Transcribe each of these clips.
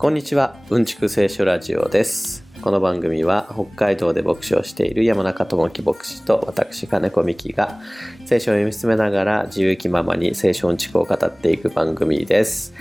こんにちは。うんちく聖書ラジオです。この番組は北海道で牧師をしている山中智樹牧師と私金子美希が聖書を読み進めながら自由気ままに聖書うんちくを語っていく番組です。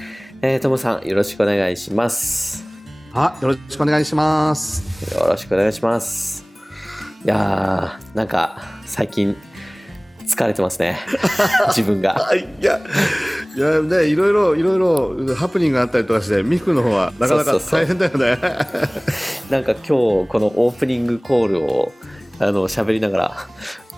えー、ともさんよろしくお願いします。あ、よろしくお願いします。よろしくお願いします。いやーなんか最近疲れてますね。自分が。あ、いや、いやね、いろいろいろいろハプニングがあったりとかして、ミクの方はなかなか大変だよね。なんか今日このオープニングコールをあの喋りながら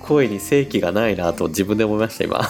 声に正気がないなと自分で思いました今。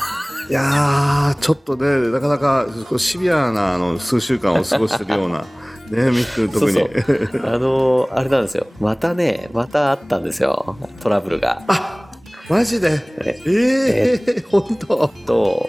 いやー、ちょっとね、なかなかシビアなあの数週間を過ごしてるような。ね、ミク特に。そうそう。あのあれなんですよ。またねまたあったんですよ。トラブルが。あ、マジで？えええー、本当？と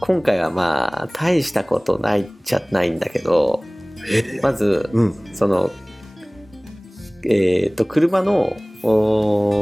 今回はまあ大したことないっちゃないんだけどえ？まずうん。そのえっ、と車の、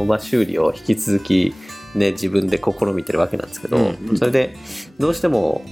まあ、修理を引き続きね自分で試みてるわけなんですけど、うんうんそれでどうしても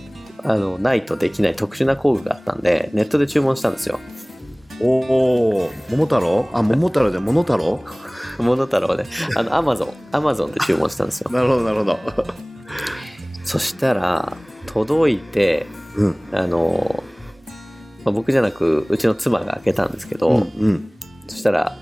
あのないとできない特殊な工具があったんでネットで注文したんですよおお、桃太郎？あ、桃太郎で桃太郎？モノタロウねあのアマゾンアマゾンで注文したんですよなるほど、なるほど。そしたら届いてうん。あの、まあ僕じゃなくうちの妻が開けたんですけど、うん。うん。そしたら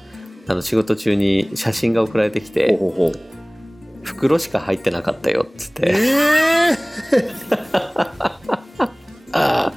あの仕事中に写真が送られてきてほうほう。袋しか入ってなかったよっつって、え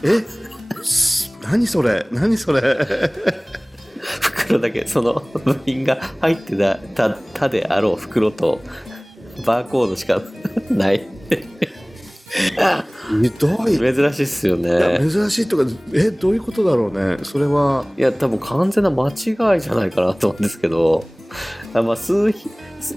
え？す何それ？何それ？袋だけその部品が入ってたたたであろう袋とバーコードしかない。ひどいい珍しいっすよやね珍しいとかえどういうことだろうね。それは。いや多分完全な間違いじゃないかなと思うんですけど。あまあ数ひ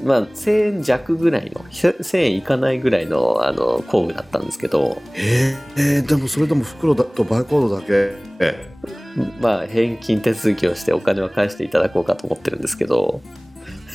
まあ1000円弱ぐらいの1000円いかないぐらいのあの工具だったんですけど。えーえーでもそれでも袋だとバーコードだけ。えまあ返金手続きをしてお金は返していただこうかと思ってるんですけど。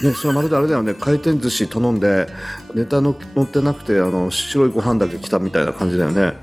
ね、それはまるであれだよね。回転寿司頼んでネタの乗ってなくてあの白いご飯だけ来たみたいな感じだよね。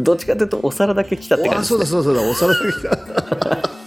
どっちかというとお皿だけ来たってあ感じね、そうだそうだそうだ。お皿だけ来た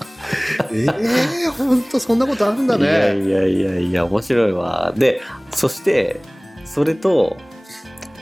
ええー、本当そんなことあるんだいやねいやいやいや面白いわ。でそしてそれと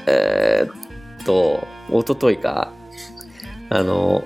えーっと一昨日かあの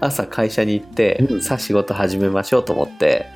朝会社に行って、うん。さあ仕事始めましょうと思って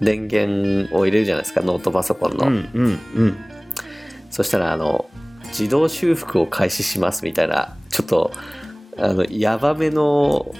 電源を入れるじゃないですかノートパソコンの、うんうんうん。そしたらあの自動修復を開始しますみたいなちょっとあのヤバめの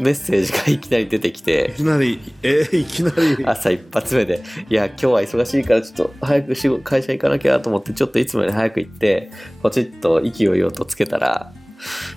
メッセージがいきなり出てきていきなりえー、いきなり。朝一発目でいや今日は忙しいからちょっと早く仕事会社行かなきゃと思ってちょっといつもより早く行ってポチッと勢いよとつけたら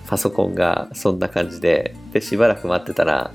パソコンがそんな感じででしばらく待ってたら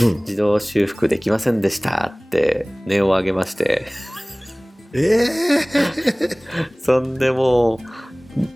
うん。自動修復できませんでしたって音を上げまして。え そんでもう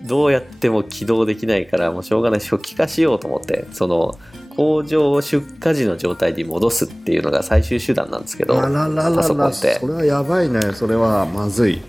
どうやっても起動できないからもうしょうがない。初期化しようと思ってその工場出荷時の状態に戻すっていうのが最終手段なんですけー、どあららパららソコンって。それはやばいねそれはまずい。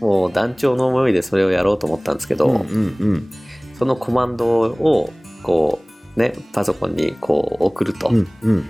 もう団長の思いでそれをやろうと思ったんですけど、うんうんうん。そのコマンドをこうねパソコンにこう送ると、うんうん。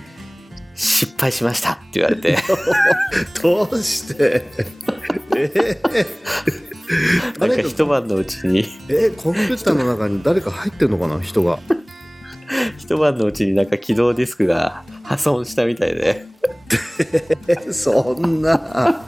失敗しましたって言われて。どうして？え？ー、なんか誰か一晩のうちに。えーコンピューターの中に誰か入ってるのかな？人が 一晩のうちになんか起動ディスクが破損したみたいで。え そんな。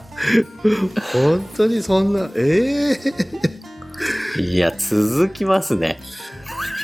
本当にそんな。ええいや続きますね。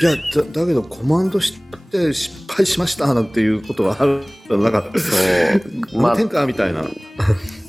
いやだだけどコマンドして失敗しましたなんていうことがあるなんかそう。まあ満点かみたいな、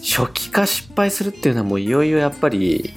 初期化失敗するっていうのはもういよいよやっぱり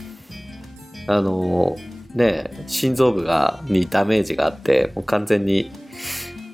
あのね心臓部がにダメージがあってもう完全に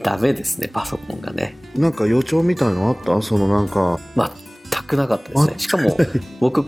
ダメですねパソコンがね。なんか予兆みたいのあった？そのなんか全くなかったですね。しかも僕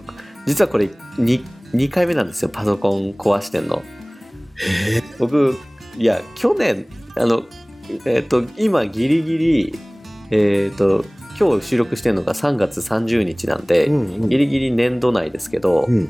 実はこれ 2, 2回目なんですよパソコン壊してんの。え。僕いや去年あのえっ、と今ギリギリえっ、と今日収録してるのが3月30日なんで、うんうん。ギリギリ年度内ですけど、うん。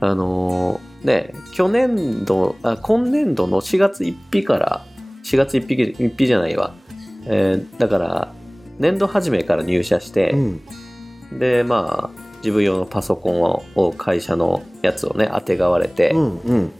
あのーね去年度あ今年度の4月1日から4月1日1日じゃないわ。えーだから年度初めから入社して、うん。でまあ自分用のパソコンをを会社のやつをねあてがわれて、うんうん。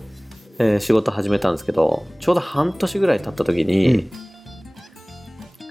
えー仕事始めたんですけどちょうど半年ぐらい経った時に、うん。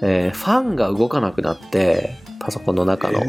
えーファンが動かなくなってパソコンの中の,、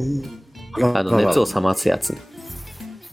あの熱を冷ますやつ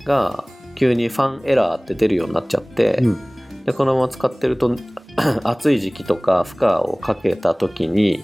が急にファンエラーって出るようになっちゃって、うん。でこのまま使ってると 暑い時期とか負荷をかけた時に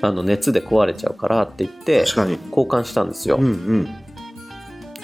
あの熱で壊れちゃうからって言って交換したんですよ、うんうん。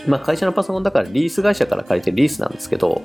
まあ、会社のパソコンだからリース会社から借りてるリースなんですけど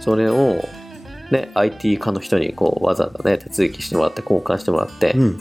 それを、ね、IT 化の人にこうわざわざね手続きしてもらって交換してもらって、うん。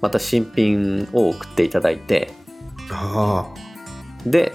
また新品を送っていただいてで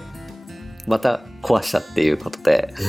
また壊したっていうことで。え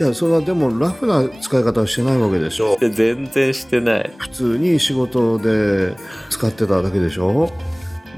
えいやそれはでもラフな使い方はしてないわけでしょ？で全然してない、普通に仕事で使ってただけでしょ？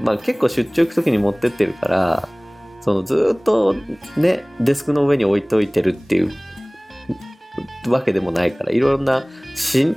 まあ、結構出張行く時に持ってってるからそのずーっとねデスクの上に置いといてるっていうわけでもないからいろんな振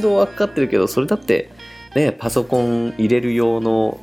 動はかかってるけどそれだってねパソコン入れる用の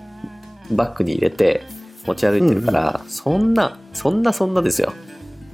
バッグに入れて持ち歩いてるから、そんなそんなそんなですよ。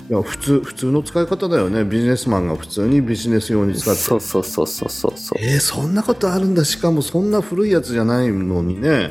いや普通普通の使い方だよね。ビジネスマンが普通にビジネス用に使って。そうそうそうそうそうそう。えー、そんなことあるんだ。しかもそんな古いやつじゃないのにね。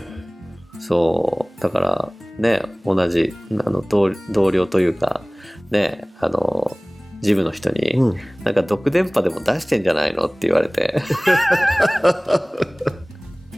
そう。だからね同じあの同同僚というかねあのジムの人に、うん。なんか毒電波でも出してんじゃないのって言われて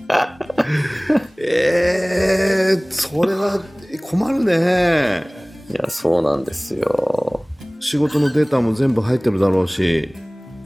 えー、それは困るね。いやそうなんですよ。仕事のデータも全部入ってるだろうし、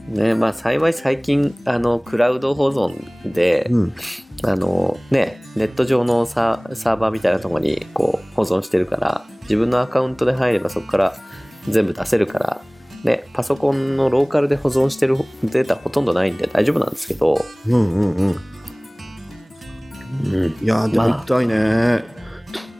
ねまあ幸い最近あのクラウド保存で、うん、あのねネット上のササーバーみたいなところにこう保存してるから自分のアカウントで入ればそこから全部出せるからねパソコンのローカルで保存してるデータほとんどないんで大丈夫なんですけど、うんうんうんうん、いやーでもまあ。痛いね、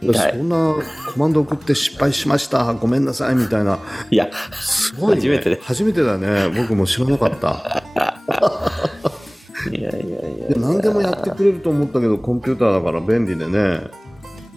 痛い。そんなコマンド送って失敗しました。ごめんなさいみたいな。いや。すごい、ね、初めてで。初めてだね。僕も知らなかった。いやいやいやで何でもやってくれると思ったけどコンピューターだから便利でね。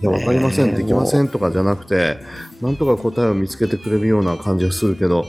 いや分かりません、ねえできませんとかじゃなくてなんとか答えを見つけてくれるような感じがするけど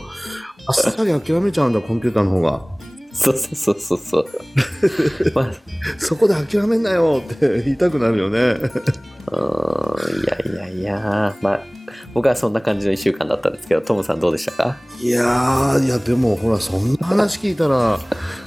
あっさり諦めちゃうんだコンピューターの方がそうそうそうそう。そ うまあ。そこで諦めんなよって言いたくなるよね。うーんいやいやいや。まあ僕はそんな感じの1週間だったんですけどトムさんどうでしたか？いやーいやでもほらそんな話聞いたら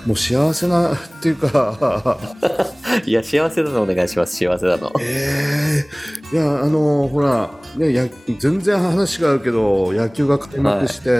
もう幸せなっていうか。いや幸せなのお願いします幸せなの。えー、いやあのほらねや全然話違うけど野球が開幕して、い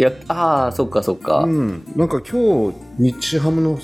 やああそっかそっか、うん。なんか今日日ハムの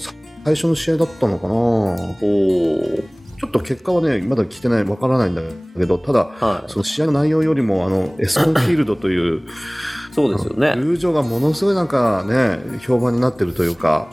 最初の試合だったのかな。おおちょっと結果はねまだ聞いてないわからないんだけどただはい。その試合の内容よりもあのエスコンフィールドという そうですよね。球場がものすごいなんかね評判になってるというか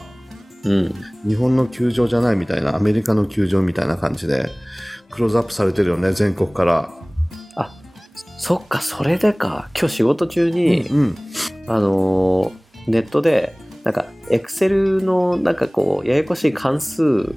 うん。日本の球場じゃないみたいなアメリカの球場みたいな感じでクローズアップされてるよね全国から、あそっかそれでか。今日仕事中に、うんあのーネットでなんかエクセルのなんかこうややこしい関数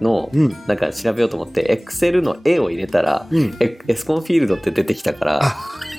のうん。なんか調べようと思ってエクセルの絵を入れたらうん。エエスコンフィールドって出てきたから。あ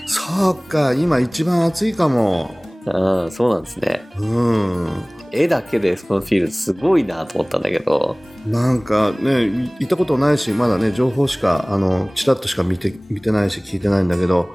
そうか。今一番暑いかも。ああそうなんですね。うん。絵だけでエスコンフィールドすごいなと思ったんだけど。なんかねい行ったことないしまだね情報しかあのちらっとしか見て見てないし聞いてないんだけど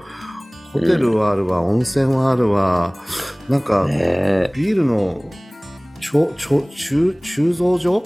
ホテルはあるわ、温泉はあるわ。なんか、ビールのちょちょ鋳鋳造所？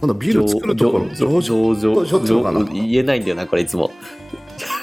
なんだビール作るところ？醸醸造醸醸造かな？醸言えないんだよなこれいつも。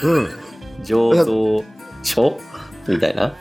うん。醸造所？みたいな？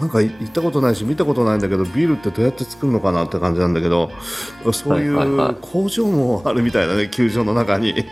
なんか行ったことないし見たことないんだけどビールってどうやって作るのかなって感じなんだけどそういう工場もあるみたいだね球場の中に。へ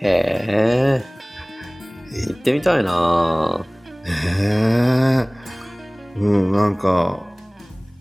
え行ってみたいな。へえうんなんか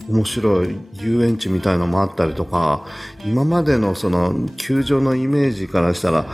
面白い遊園地みたいのもあったりとか今までのその球場のイメージからしたら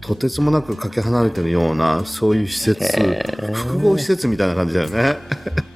とてつもなくかけ離れてるようなそういう施設複合施設みたいな感じだよね。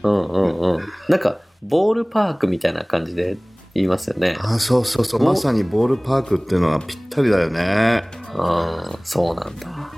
うんうんうん。なんかボールパークみたいな感じで言いますよね。あそうそうそう。おまさにボールパークっていうのがぴったりだよね、ああそうなんだ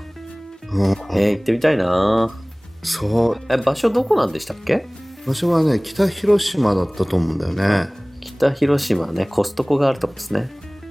うん、えー、行ってみたいな。そう。え場所どこなんでしたっけ？場所はね北広島だったと思うんだよね。北広島ね。コストコがあるとこですね。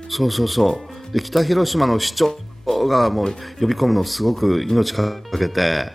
そうそうそう。で北広島の市長がもう呼び込むのすごく命かけて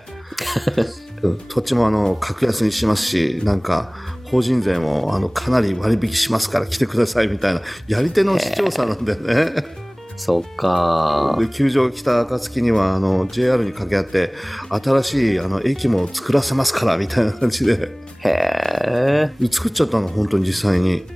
うん。土地もあの格安にしますしなんか法人税もあのかなり割引しますから来てくださいみたいなやり手の市長さんなんだよね。そっか。で球場来た暁にはあの JR に掛け合って新しいあの駅も作らせますからみたいな感じで。へえ。で作っちゃったの本当に実際に。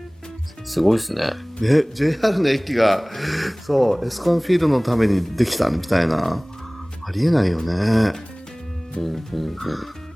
すごいですね。ね、JR の駅がそうエスコンフィールドのためにできたみたいな。ありえないよね。うんうんうん。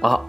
あ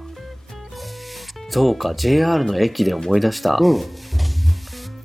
そうか JR の駅で思い出した、うん。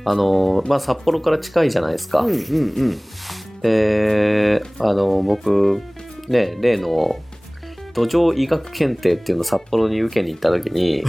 あのまあ札幌から近いじゃないですか、うんうんであの僕ね例の土壌医学検定っていうのを札幌に受けに行った時に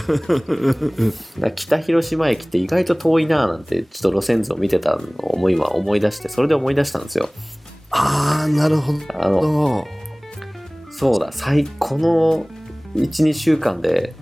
北広島駅って意外と遠いなーなんてちょっと路線図を見てたのを今思い出してそれで思い出したんですよ。ああなるほあのどそうだ最この12週間で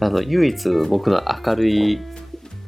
あの唯一僕の明るい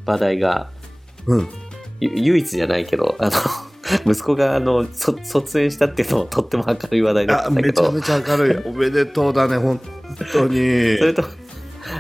話題がうん。ゆ唯一じゃないけどあの 息子があのそ卒園したっていうのもとっても明るい話題だっあたけど。めちゃめちゃ明るい。おめでとうだね本当に。それと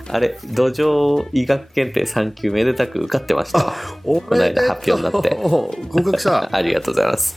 あれ土壌医学検定3級めでたく受かってました。この間発表になって。合格した。ありがとうございます。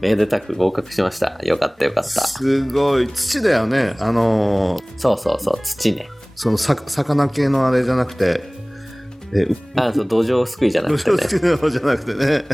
めでたく合格しました。よかったよかった。すごい。土だよね。あのーそうそうそう土ね。そのさ魚系のあれじゃなくてえあそう土壌すくいじゃなくてね。好きなのじゃなくてね。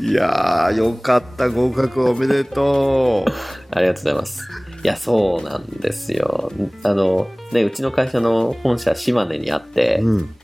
いやーよかった合格おめでとう。ありがとうございます。いやそうなんですよ。あのねうちの会社の本社島根にあって、うん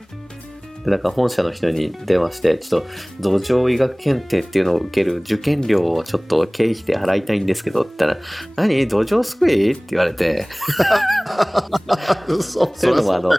でなんか本社の人に電話してちょっと土壌医学検定っていうのを受ける受験料をちょっと経費で払いたいんですけどって言ったら「何？土壌すくい?」って言われて。そうというのもあの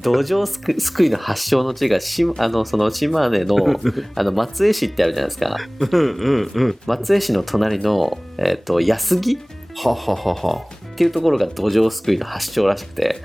土壌すくすくいの発祥の地がしあのその島根の あの松江市ってあるじゃないですか。うんうんうん。松江市の隣の、えっと安来。っははははていうところが土壌すくいの発祥らしくて。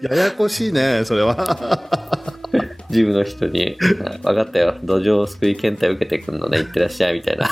ややこしいねそれは。自分の人に「分かったよ。土壌すくい検体受けてくんのね行ってらっしゃい」みたいな。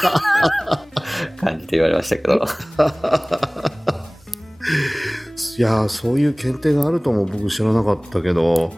感じで言われましたけど。いやーそういう検定があるとも僕知らなかったけど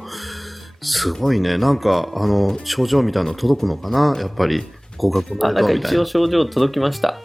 すごいね。なんかあの症状みたいなの届くのかな？やっぱり合格おあなんか一応症状届きました。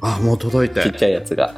あもう届いて。ちっちゃいやつが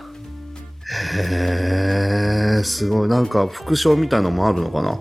へえすごい。なんか副賞みたいのもあるのかな？い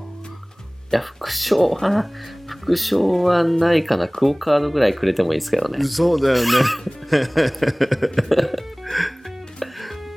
や副賞は 副賞はないかな。クオカードぐらいくれてもいいですけどね。そうだよね。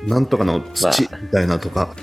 なんとかの土みたいなとか、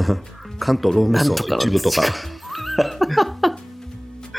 関東ローム層一部とか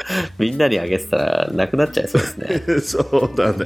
みんなにあげてたらなくなっちゃいそうですね。そうだね。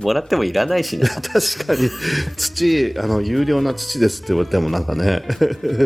もらってもいらないしね。確かに。土あの有料な土ですって言われてもなんかね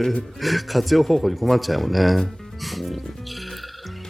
活用方法に困っちゃうもん。ね、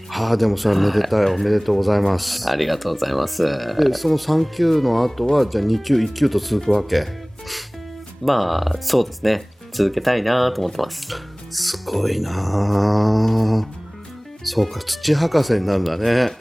はあでもそれはめでたい、おめでとうございます。ありがとうございます。でその3級の後はじゃあ2級1級と続くわけ。まあそうですね。続けたいなと思ってます。すごいなあそうか土博士になるんだね。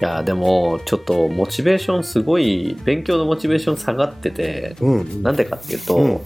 いやでもちょっとモチベーションすごい勉強のモチベーション下がっててうん。なんでかっていうと、うん。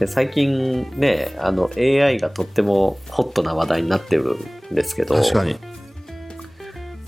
で最近ねあの AI がとってもホットな話題になってるんですけど確かに。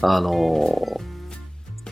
あの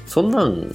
そんなん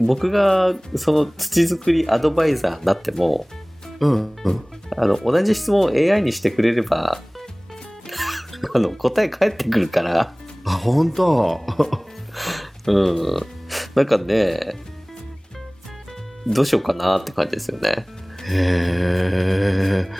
僕がその土作りアドバイザーになってもうんうん。あの同じ質問を AI にしてくれればあの答え返ってくるから。あ本当？うん。なんかねどうしようかなって感じですよね。へえ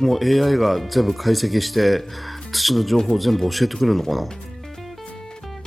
もう AI が全部解析して土の情報を全部教えてくれるのかな？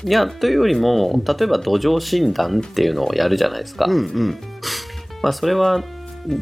いやというよりも例えば土壌診断っていうのをやるじゃないですか、うんうん。まあ、それは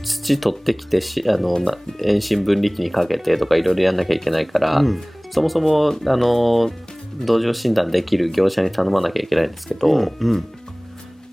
土取ってきてしあのな遠心分離機にかけてとかいろいろやんなきゃいけないから、うんそもそもあの土壌診断できる業者に頼まなきゃいけないんですけど、うん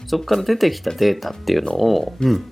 そこから出てきたデータっていうのをうん。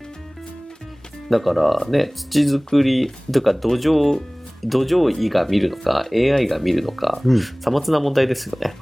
だからね土作りとか土壌土壌医が見るのか AI が見るのかうん。さまつな問題ですよね。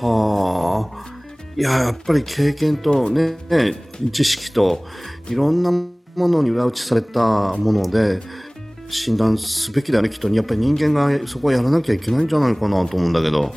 はあ。いややっぱり経験とね知識といろんなものに裏打ちされたもので診断すべきだよねきっとやっぱり人間がそこはやらなきゃいけないんじゃないかなと思うんだけど。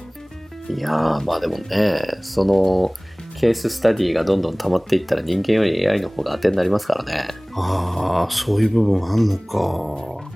いやーまあでもねそのケーススタディがどんどん溜まっていったら人間より AI の方が当てになりますからね。ああそういう部分あんのか。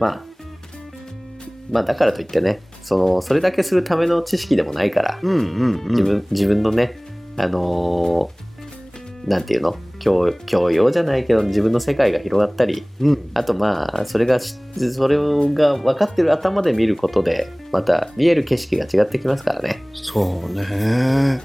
まあまあだからといってねそのそれだけするための知識でもないからうんうんうん。自分,、自分のねあのーなんていうの？教教養じゃないけど自分の世界が広がったりうん。あとまあそれがしそれが分かってる頭で見ることでまた見える景色が違ってきますからね。そうね。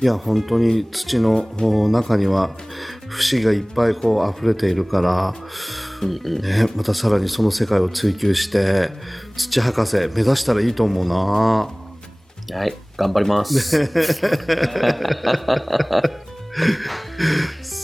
いや本当に土のお中には節がいっぱいこう溢れているから、うんうん。ね、またさらにその世界を追求して土博士目指したらいいと思うな。はい頑張ります、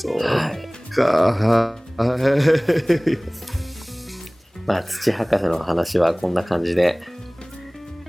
そうはいか。はい。まあ土博士の話はこんな感じで。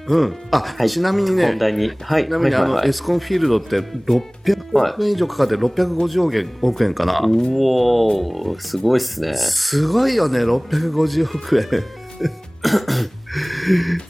うん。あ、はい。ちなみにねに。はい。ちなみにあの、エスコンフィールドって600億円以上かかって650億円億円かな、うおーすごいっすね。すごいよね650億円。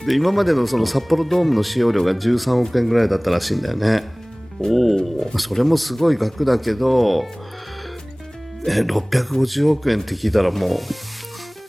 で今までのその札幌ドームの使用量が13億円ぐらいだったらしいんだよね。おおまあそれもすごい額だけどえ650億円って聞いたらも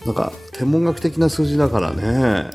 うなんか天文学的な数字だからね。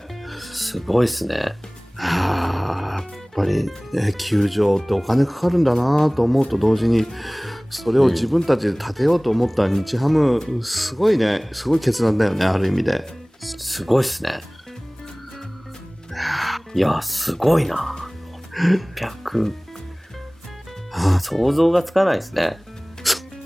すごいっすね。あーやっぱり、ね、球場ってお金かかるんだなと思うと同時にそれを自分たちで建てようと思った日ハムすごいねすごい決断だよねある意味で。すごいっすね。いやすごいな。600あ想像がつかないですね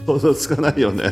想像つかないよね。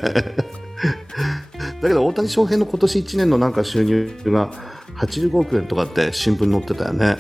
だけど大谷翔平の今年1年のなんか収入が85億円とかって新聞に載ってたよね、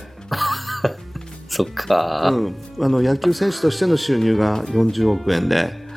そっか、うん、あの野球選手としての収入が40億円で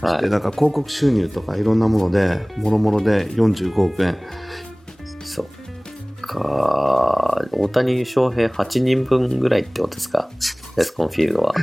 はい。でなんか広告収入とかいろんなものでもろもろで45億円。そっか。大谷翔平8人分ぐらいってことですか？エスコンフィールドは。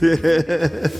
で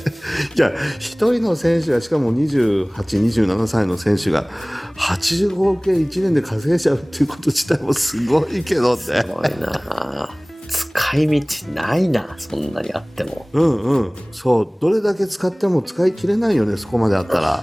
いや一人の選手がしかも2827歳の選手が85億円1年で稼いじゃうっていうこと自体もすごいけどってすごいな。使い道ないなそんなにあっても。うんうん。そうどれだけ使っても使い切れないよねそこまであったら。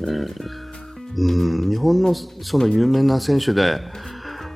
うん。うん。日本のその有名な選手で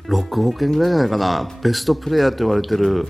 6億円ぐらいじゃないかな。ベストプレーヤーと言われてる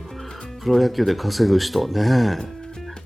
プロ野球で稼ぐ人ね。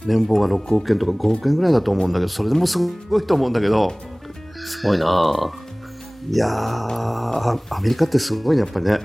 年俸が6億円とか5億円ぐらいだと思うんだけどそれでもすごいと思うんだけど。すごいな。いやーアアメリカってすごいねやっぱりね。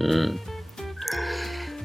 うん。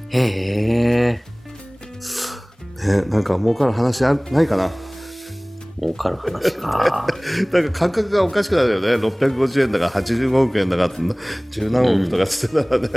へえ。ねなんか儲かる話あないかな？儲かる話か。なんか感覚がおかしくなるよね。650円だから85億円だから十何億とかしてたらね、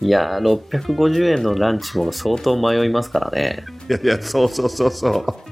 いやー650円のランチも相当迷いますからね。いやいやそうそうそうそ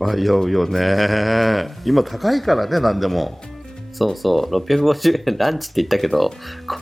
う。迷うよね。今高いからね何でも。そうそう。650円ランチって言ったけど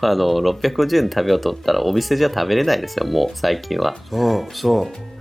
あの650円食べようと思ったらお店じゃ食べれないですよもう最近は。そうそう。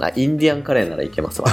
あインディアンカレーならいけますわ。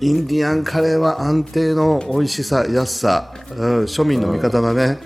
インディアンカレーは安定の美味しさ安さ、うん、庶民の味方だね、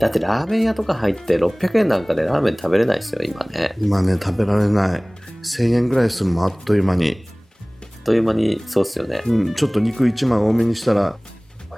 だってラーメン屋とか入って600円なんかでラーメン食べれないですよ今ね。今ね食べられない。1000円ぐらいするもんあっという間に、あっという間にそうっすよね。うん、ちょっと肉1枚多めにしたら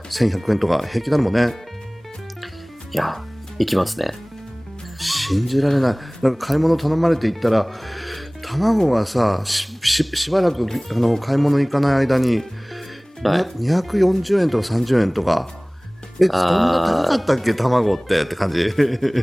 1100円とか平気だもんね。いや行きますね。信じられない。なんか買い物頼まれて行ったら卵がさしししばらくあの買い物行かない間に、はい。240円とか30円とかえそんな高かったっけ？卵ってって感じ？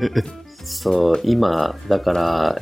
そう今だから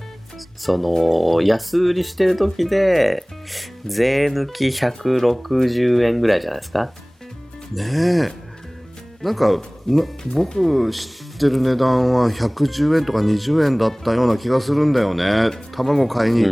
その安売りしてる時で税抜き160円ぐらいじゃないですか？ねえ。なんかな僕知ってる値段は110円とか20円だったような気がするんだよね。卵買いに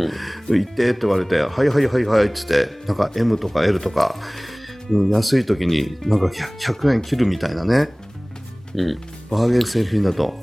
行ってって言われて、はいはいはいはいっつってなんか M とか L とか、うん、安い時になんか 100, 100円切るみたいなね。うん。バーゲン製品だと。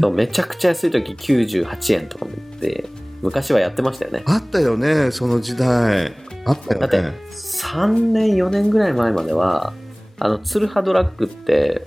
そうめちゃくちゃ安い時98円とかもで昔はやってましたよね。あったよねその時代。あったよだってね3年4年ぐらい前まではあのツルハドラッグって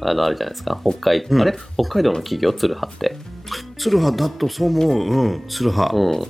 あのあるじゃないですか。北海、うん。あれ？北海道の企業？ツルハって。ツルハだとそう思う。うんツルハ、うん。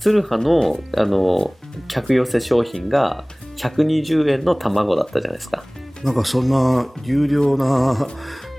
ツルハのあの客寄せ商品が120円の卵だったじゃないですか。なんかそんな有料な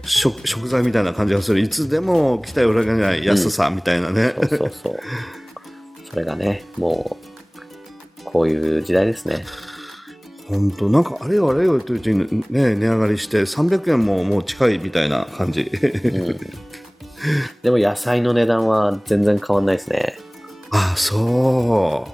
食食材みたいな感じがする。いつでも期待を裏切らない。安さみたいなね、そうそうそう。それがねもうこういう時代ですね。本当。なんかあれよあれよ言ってるうちにね値上がりして300円ももう近いみたいな感じ。うん。でも野菜の値段は全然変わんないですね。あそ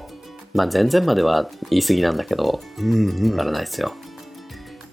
まあ全然までは言い過ぎなんだけどううんうん。わからないですよ。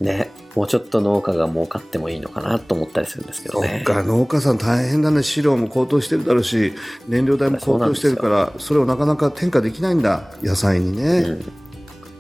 ねもうちょっと農家が儲かってもいいのかなと思ったりするんですけどそねっか農家さん大変だね。飼料も高騰してるだろうし燃料代も高騰してるからそれをなかなか転嫁できないんだ。野菜にね、う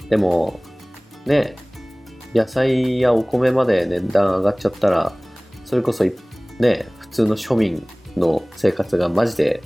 ん、でもね野菜やお米まで値段上がっちゃったらそれこそいね普通の庶民の生活がマジで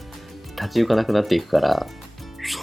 立ち行かなくなっていくから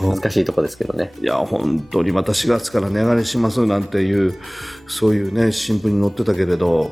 難しいとこですけどね。いや本当にまた4月から値上がりしますなんていうそういうね新聞に載ってたけれど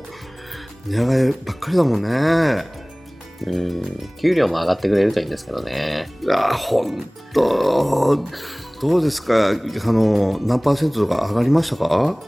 値上がりばっかりだもんね。うん。給料も上がってくれるといいんですけどね。いや本当どうですか？あの何パーセントとか上がりましたか？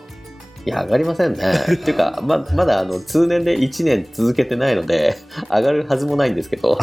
いや上がりませんね。っていうかままだあの通年で1年続けてないので上がるはずもないんですけど。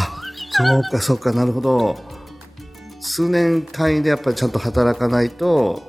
そうかそうかなるほど数年単位でやっぱりちゃんと働かないと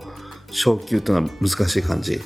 昇給っていうのは難しい感じ。い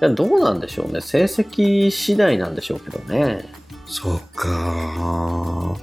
やどうなんでしょうね。成績次第なんでしょうけどね。そうか。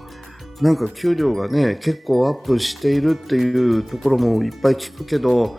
なんか給料がね結構アップしているっていうところもいっぱい聞くけど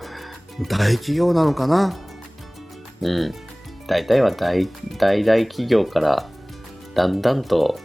大企業なのかな？うん。大体は大大々企業からだんだんと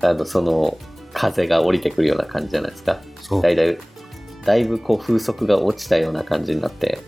あのその風が降りてくるような感じじゃないですかだいだいだいぶこう風速が落ちたような感じになって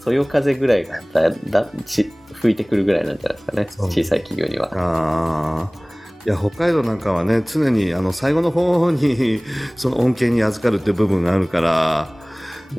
そよ風ぐらいがだだち吹いてくるぐらいなんじゃないですかね小さい企業には。あー。いや北海道なんかはね常にあの最後の方に その恩恵に預かるっていう部分があるから、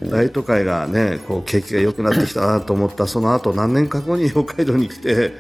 大都会がねこう景気が良くなってきたなと思ったその後何年か後に 北海道に来て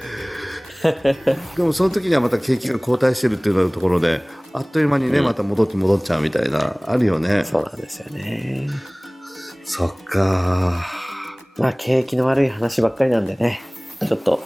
でもその時にはまた景気が後退してるっていうところであっという間にね、また戻って戻っちゃうみたいなあるよね。そうなんですよね。そっか。まあ景気の悪い話ばっかりなんでね。ちょっと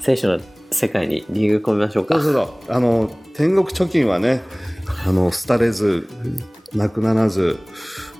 聖書の世界に逃げ込みましょうか。そうそうあの天国貯金はねあの廃れずなくならず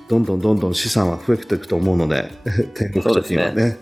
どんどんどんどん資産は増えていくと思うので 天国貯金はね。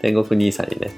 天国兄さんにね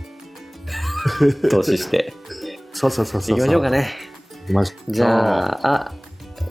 投資して そうそうそうそういきましょうかね。行きましょう。じゃああ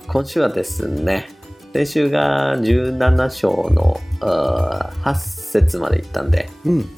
今週はですね先週が17章のあー8節まで行ったんでうん。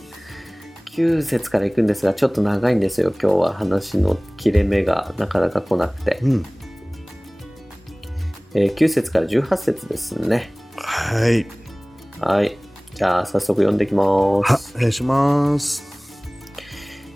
9節から行くんですがちょっと長いんですよ今日は話の切れ目がなかなか来なくて、うん。えー9節から18節ですね。はい。はい。じゃあ早速読んでいきまはすお願いします。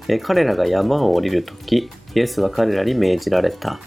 えー彼らが山を降りるとき、イエスは彼らに命じられた。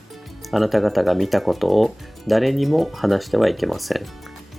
あなた方が見たことを誰にも話してはいけません。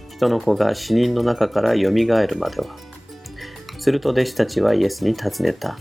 人の子が死人の中からよみがえるまでは。すると弟子たちはイエスに尋ねた。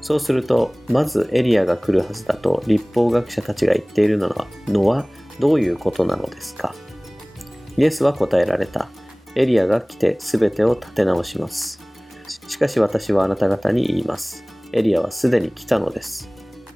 そうすると、まずエリアが来るはずだと立法学者たちが言っているのはのはどういうことなのですかイエスは答えられた。エリアが来て全てを立て直します。しかし私はあなた方に言います。エリアはすでに来たのです。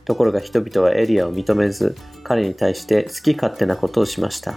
ところが人々はエリアを認めず、彼に対して好き勝手なことをしました。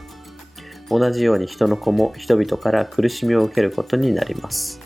同じように人の子も人々から苦しみを受けることになります。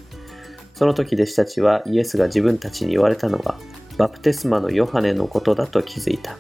その時弟子たちはイエスが自分たちに言われたのは、バプテスマのヨハネのことだと気づいた。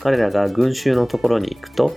彼らが群衆のところに行くと、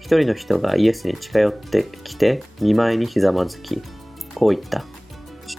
一人の人がイエスに近寄ってきて、見舞いにひざまずき、こう言った。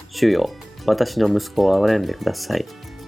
主よ、私の息子を憐れんでください。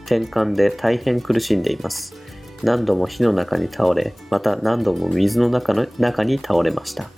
転換で大変苦しんでいます。何度も火の中に倒れまた何度も水の中の中に倒れました。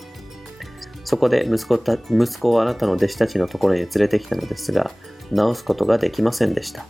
そこで息子た息子をあなたの弟子たちのところに連れてきたのですが治すことができませんでした。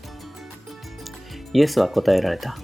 イエスは答えられた。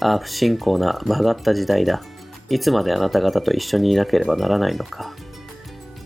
ああ不信仰な曲がった時代だ。いつまであなた方と一緒にいなければならないのか。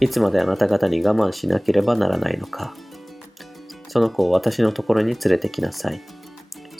いつまであなた方に我慢しなければならないのか。その子を私のところに連れてきなさい。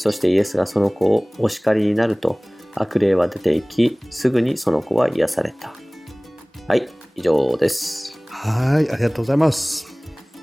そしてイエスがその子をお叱りになると悪霊は出ていきすぐにその子は癒された。はい以上です。はい、ありがとうございます。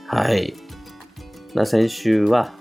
はい。まあ先週は、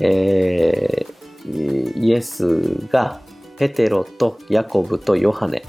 えーイエスがペテロとヤコブとヨハネ。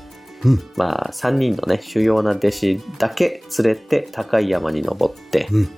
うん、まあ、3人のね主要な弟子だけ連れて高い山に登って、うん、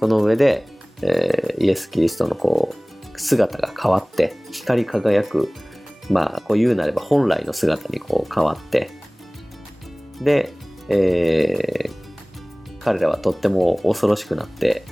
その上で、えーイエス・キリストのこう姿が変わって光り輝くまあこう言うなれば本来の姿にこう変わってで、えー彼らはとっても恐ろしくなって、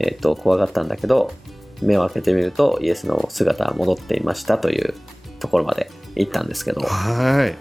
えー、と怖がったんだけど目を開けてみるとイエスの姿は戻っていましたというところまで行ったんですけどはい、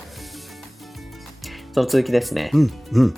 その続きですね。うん、うん、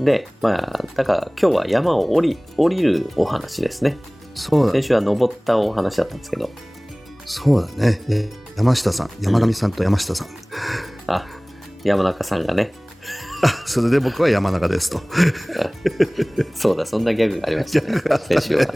で、まあ、だから今日は山を降り降りるお話ですね。そうだ先、週は登ったお話だったんですけど、そうだね。え山下さん、山上さんと山下さん。あ、山中さんがね、あ、それで僕は山中ですと。そうだ、そんなギャグがありましたね、先週は。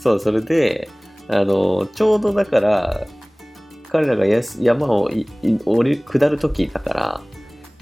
そう、それで、あの、ちょうどだから、彼らが山をいい降り下る時だから、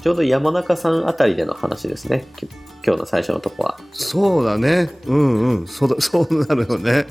ちょうど山中さんあたりでの話ですね、き今日の最初のとこは。そうだね。うんうん。そうだ、そうなるよね。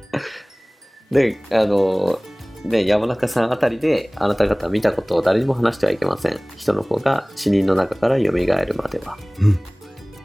で、あの、で、山中さんあたりで、あなた方見たことを誰にも話してはいけません。人の子が死人の中から蘇るまでは。うん。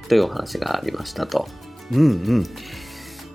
というお話がありましたと。うんうん。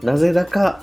なぜだか、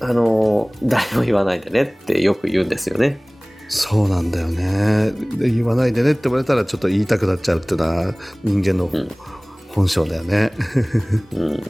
あの、誰も言わないでねってよく言うんですよね。そうなんだよね。で言わないでねって言われたらちょっと言いたくなっちゃうっていうのは人間のん本性だよね。うん。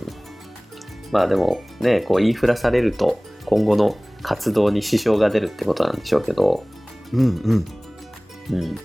まあでもね、こう言いふらされると、今後の活動に支障が出るってことなんでしょうけど、うんうん。うん。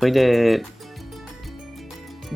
それで、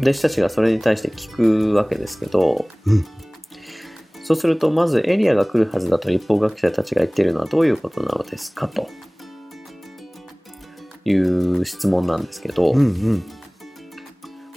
弟子たちがそれに対して聞くわけですけど、うんそうすると、まずエリアが来るはずだと立法学者たちが言っているのはどういうことなのですかという質問なんですけど、うんうん。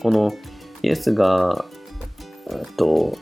このイエスが、と、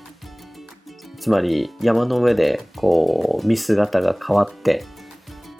つまり山の上でこう見姿が変わって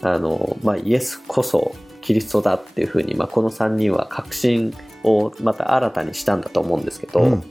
あの、まあ、イエスこそキリストだっていうふうに、まあ、この3人は確信をまた新たにしたんだと思うんですけど、うん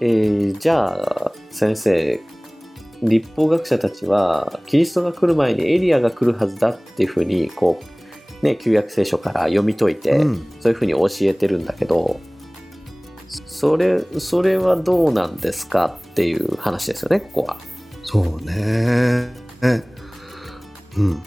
えーじゃあ先生立法学者たちはキリストが来る前にエリアが来るはずだっていうふうにこう、ね、旧約聖書から読み解いて、うんそういうふうに教えてるんだけどそれそれはどうなんですかっていう話ですよねここは。そうね。ねうん。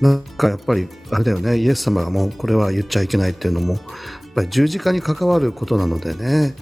なんかやっぱりあれだよね。イエス様がもうこれは言っちゃいけないっていうのもやっぱり十字架に関わることなのでね。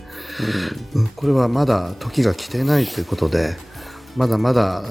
うん、これはまだ時が来ていないということでまだまだあ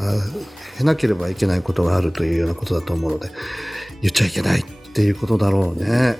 経なければいけないことがあるというようなことだと思うので言っちゃいけないっていうことだろうね。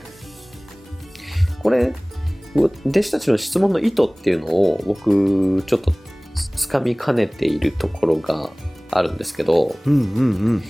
これ弟子たちの質問の意図っていうのを僕ちょっとつつかみかねているところがあるんですけどうんうん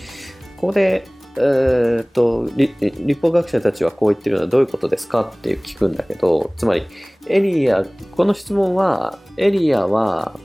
ここで、えーっとり立法学者たちはこう言ってるのはどういうことですかって聞くんだけどつまりエリアこの質問はエリアは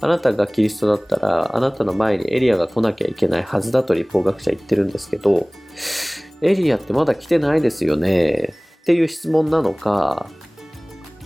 あなたがキリストだったらあなたの前にエリアが来なきゃいけないはずだと立法学者言ってるんですけどエリアってまだ来てないですよね。っていう質問なのか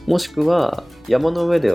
もしくは山の上で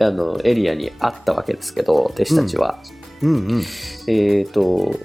あのエリアにあったわけですけど弟子たちは、うん。うんうん。えっ、と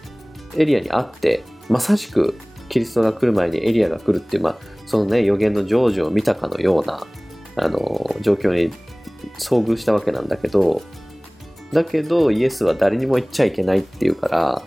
エリアにあってまさしくキリストが来る前にエリアが来るっていう、まあ、そのね予言の成就を見たかのようなあの状況に遭遇したわけなんだけどだけどイエスは誰にも言っちゃいけないっていうから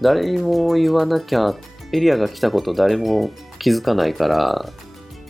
誰にも言わなきゃエリアが来たこと誰も気づかないから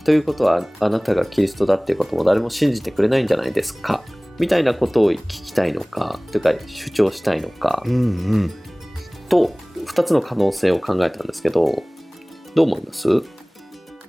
ということはあなたがキリストだっていうことも誰も信じてくれないんじゃないですか。みたいなことを聞きたいのかというか主張したいのかうんうん。と2つの可能性を考えたんですけどどう思います？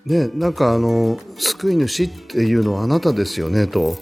ねなんかあの救い主っていうのはあなたですよねと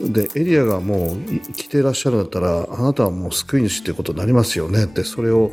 でエリアがもうい来ていらっしゃるんだったらあなたはもう救い主っていうことになりますよね。ってそれを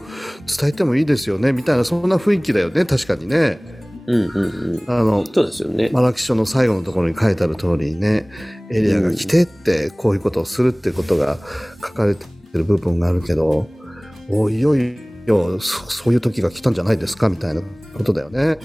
伝えてもいいですよね。みたいなそんな雰囲気だよね。確かにね。うんうんうん。あのそうですよね。マラキ書の最後のところに書いてある通りにねエリアが来てってこういうことをするってことが書かれてる部分があるけどおいよいよそそういう時が来たんじゃないですかみたいなことだよね。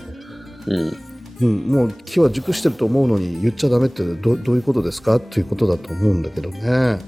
うんうん、もう木は熟してると思うのに言っちゃダメってどどういうことですかっていうことだと思うんだけどね。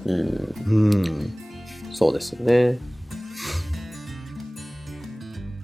うん。うん、そうですよね。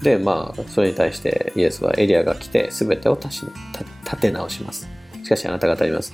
でまあそれに対してイエスはエリアが来て全てを立し立立て直します。しかしあなた方は言います。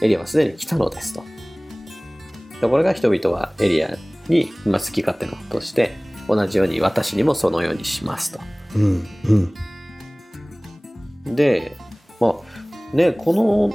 エリアはすでに来たのですと。でこれが人々はエリアに、まあ、好き勝手なことをして同じように私にもそのようにしますと。うん、うん、でまあねこの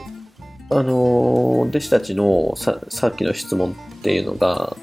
あの弟子たちのささっきの質問っていうのが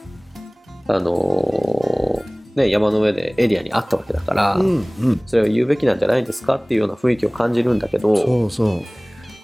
あのね山の上でエリアにあったわけだから、うん、うん、それを言うべきなんじゃないですかっていうような雰囲気を感じるんだけどそうそう。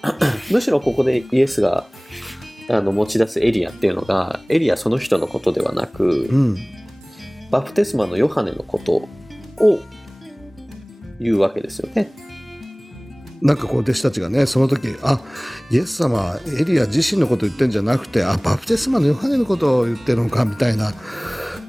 むしろここでイエスがあの持ち出すエリアっていうのがエリアその人のことではなく、うん、バプテスマのヨハネのことを言うわけですよね。なんかこう弟子たちがねその時あイエス様はエリア自身のことを言ってるんじゃなくてあバプテスマのヨハネのことを言ってるのかみたいな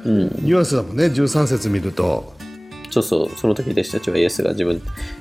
うん、ニュアンスだもんね13節見ると。そうそうその時弟子たちはイエスが自分,、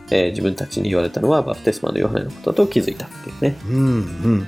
えー自分たちに言われたのはバプテスマのヨハネのことだと気づいたっていうね。うん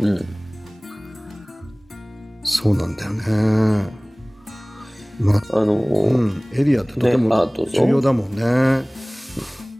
うんうん、そうなんだよね。まああのうん、エリアってとても重要だもんね。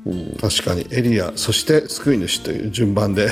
うん確かに。エリアそして救い主という順番で。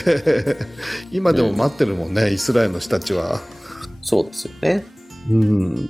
今でも待ってるもんね、イスラエルの人たちは、そうですよね。うん、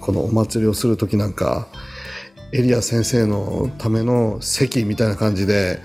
このお祭りをする時なんかエリア先生のための席みたいな感じで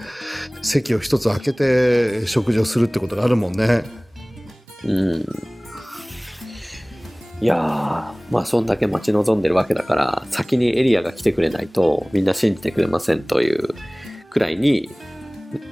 席を一つ開けて食事をするってことがあるもんね。うんいやーまあそんだけ待ち望んでるわけだから先にエリアが来てくれないとみんな信じてくれませんというくらいに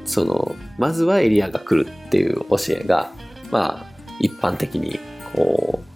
そのまずはエリアが来るっていう教えがまあ一般的にこう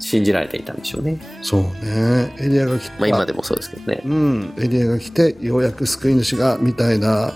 信じられていたんでしょうね。そうね。エリアが来まあ今でもそうですけどね。うん、エリアが来てようやく救い主がみたいな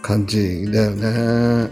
感じだよね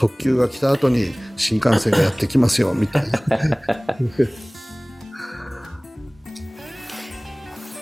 特急が来た後に新幹線がやってきますよみたいな。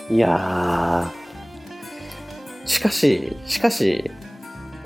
いやー。しかししかし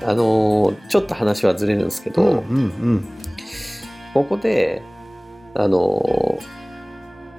あのーちょっと話はずれるんですけど、うんうんここであの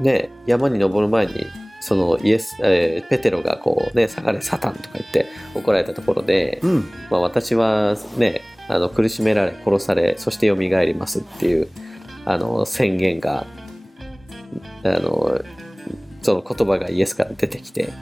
ね山に登る前にそのイエス、えーペテロがこうね下がれサタンとか言って怒られたところで、うんうん。まあ、私はねあの苦しめられ殺されそして蘇りますっていうあの宣言があのその言葉がイエスから出てきて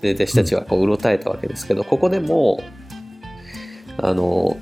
で弟子たちはこううろたえたわけですけど、ここでもあの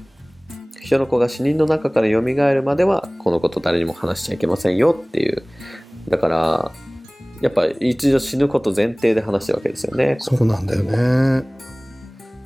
人の子が死人の中から蘇るまではこのこと誰にも話しちゃいけませんよっていうだからやっぱ一度死ぬこと前提で話してるわけですよね。そうなんだよね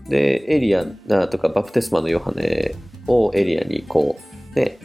でエリアなとかバプテスマのヨハネをエリアにこうね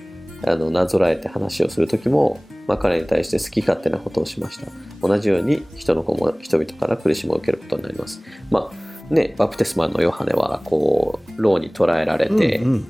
あのなぞらえて話をする時も、まあ、彼に対して好き勝手なことをしました。同じように人の子も人々から苦しみを受けることになります。まあねバプテスマのヨハネはこう牢に捕らえられて、うん。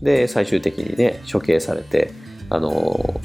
で最終的にね処刑されてあの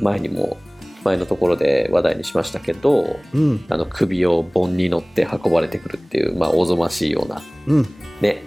前にも前のところで話題にしましたけどうん。うんあの首を盆に乗って運ばれてくるっていう、まあ、おぞましいようなうん。ね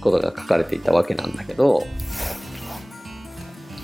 ことが書かれていたわけなんだけど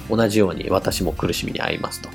同じように私も苦しみに遭いますと。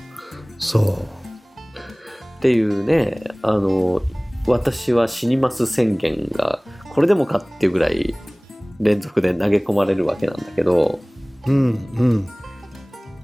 そう。っていうねあの私は死にます宣言がこれでもかっていうぐらい連続で投げ込まれるわけなんだけどうんうん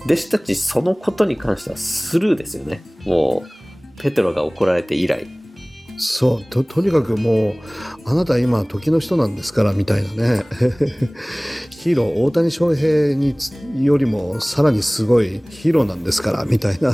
弟子たちそのことに関してはスルーですよね。もうペテロが怒られて以来。そうととにかくもうあなた今時の人なんですからみたいなね。ヒーロー大谷翔平につよりもさらにすごいヒーローなんですからみたいな。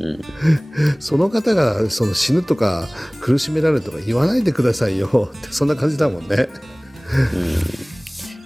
うん。その方がその死ぬとか苦しめられるとか言わないでくださいよ。ってそんな感じだもんね。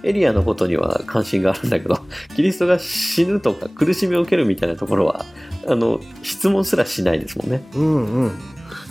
エリアのことには関心があるんだけど、キリストが死ぬとか苦しみを受けるみたいなところは、あの、質問すらしないですもんね。うんうん。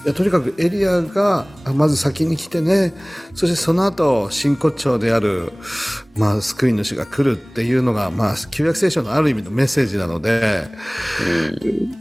いやとにかくエリアがあまず先に来てね。そしてその後真骨頂である、まあ、救い主が来るっていうのが、まあ、旧約聖書のある意味のメッセージなので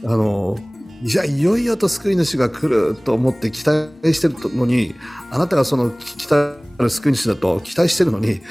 あのいやいよいよと救い主が来ると思って期待してるのにあなたがその期待ある救い主だと期待してるのに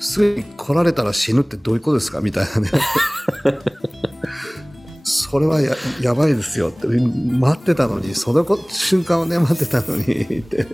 すぐに来られたら死ぬってどういうことですか？みたいなね。それはややばいですよって。待ってたのにそのこ瞬間をね待ってたのにって。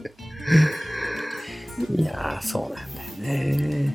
いやー、そうなんだよね。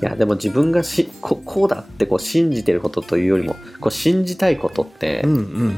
いや、でも自分がしここうだってこう信じてることというよりも、こう信じたいことって、うんうん。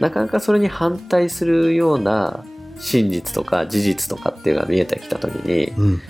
なかなかそれに反対するような真実とか事実とかっていうのが見えてきた時に、うん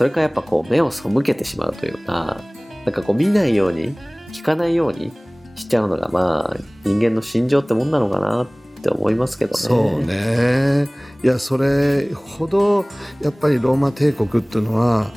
それからやっぱこう目を背けてしまうというか、なんかこう見ないように、聞かないようにしちゃうのがまあ人間の心情ってもんなのかなって思いますけどね。そうね。いやそれほどやっぱりローマ帝国っていうのは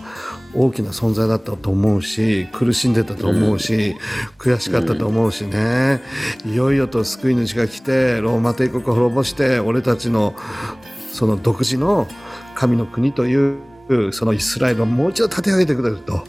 大きな存在だったと思うし苦しんでたと思うし、悔しかったと思うしね、いよいよと救い主が来てローマ帝国を滅ぼして俺たちのその独自の神の国というそのイスラエルをもう一度立て上げてくれると、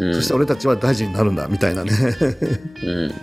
うんそして俺たちは大臣になるんだみたいなねうん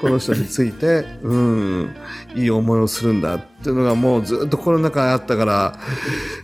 この人について、うん、いい思いをするんだっていうのがもうずっと心の中にあったから、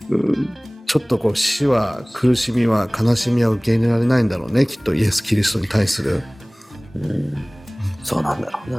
うん、ちょっとこう死は苦しみは悲しみは受け入れられないんだろうねきっとイエス・キリストに対する。そうなんだろうな。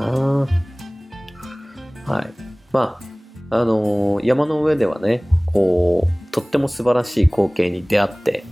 はい。まあ、あのー山の上ではね、こう、とっても素晴らしい光景に出会って、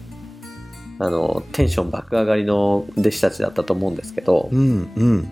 あのテンション爆上がりの弟子たちだったと思うんですけど、うんうん。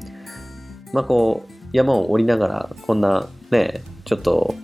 まあこう、山を降りながら、こんなね、ちょっと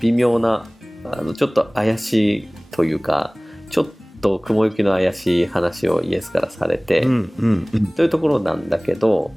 微妙な、あのちょっと怪しいというか、ちょっと雲行きの怪しい話をイエスからされて、うんうんうん。というところなんだけど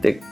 で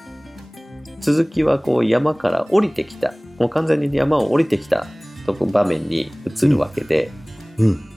続きはこう山から降りてきた。もう完全に山を降りてきたとこ場面に移るわけで、うん。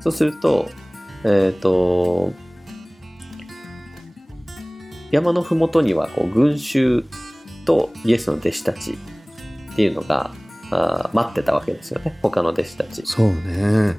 そうするとえっ、と山の麓にはこう群衆とイエスの弟子たちっていうのがあー待ってたわけですよね。他の弟子たち。そうね。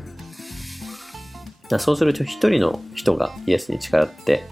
そうすると一人の人がイエスに近寄って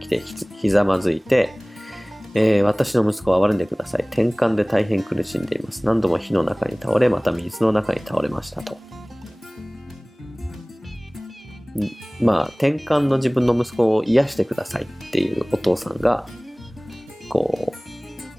きてひひざまずいて、えー私の息子を憐れんでください。転換で大変苦しんでいます。何度も火の中に倒れまた水の中に倒れましたと。ん。まあ転換の自分の息子を癒してくださいっていうお父さんがこう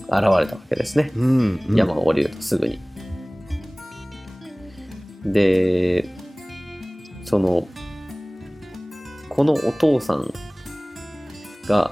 現れたわけですね。うんうん。山を降りるとすぐに。で、その、このお父さんが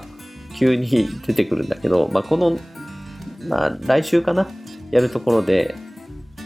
急に出てくるんだけど、まあ、この、まあ、来週かなやるところで、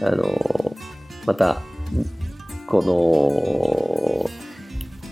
あの、また、この、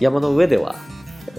山の上では、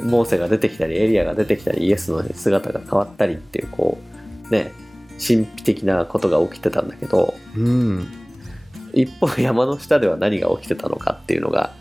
モーセが出てきたり、エリアが出てきたり、イエスの姿が変わったりっていう、こう、ね、神秘的なことが起きてたんだけどうん。一方山の下では何が起きてたのかっていうのが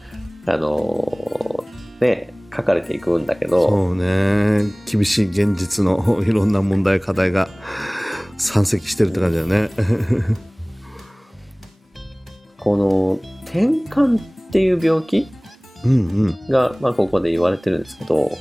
あのーね書かれていくんだけどそうね。厳しい現実の いろんな問題課題が山積してるって感じだよね。この転換っていう病気？うんうん。が、まあ、ここで言われてるんですけど、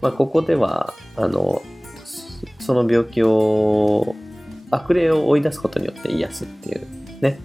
まあ、ここではあのそその病気を悪霊を追い出すことによって癒すっていうね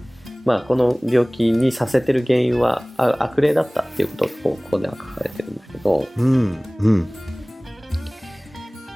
まあこの病気にさせてる原因はあ悪霊だったっていうことがこうここでは書かれてるんだけどうんうん。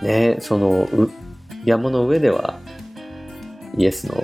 ねそのう山の上ではイエスの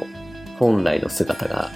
本来の姿が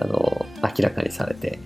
あの明らかにされて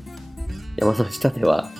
山の下では、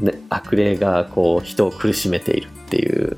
ね、悪霊がこう人を苦しめているっていう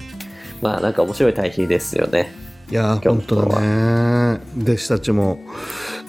まあなんか面白い対比ですよね。いや本当だね。弟子たちも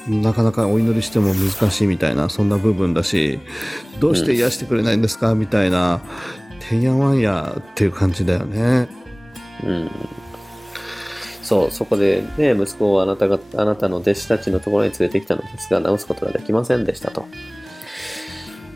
なかなかお祈りしても難しいみたいなそんな部分だしどうして癒してくれないんですか、みたいなてんやわんやっていう感じだよねうん。そう、そこでね、息子をあなたが、あなたの弟子たちのところに連れてきたのですが、治すことができませんでしたと。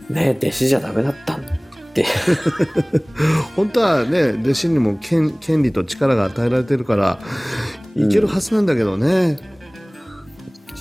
ね弟子じゃダメだったんって。本当はね弟子にも権権利と力が与えられてるからいけるはずなんだけどね、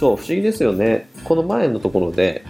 そう、不思議ですよね。この前のところで、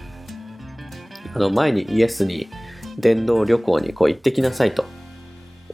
あの、前にイエスに伝道旅行にこう行ってきなさいと、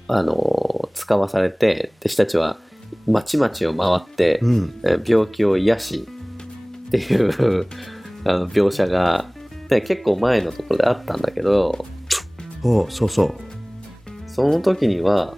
あの、使わされて、弟子たちは町々を回って、うんえ病気を癒しっていう あの描写が、ね、結構前のところであったんだけどそうそうそうその時には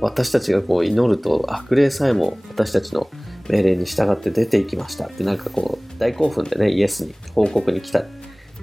私たちがこう祈ると悪霊さえも私たちの命令に従って出ていきました。ってなんかこう大興奮でねイエスに報告に来たっ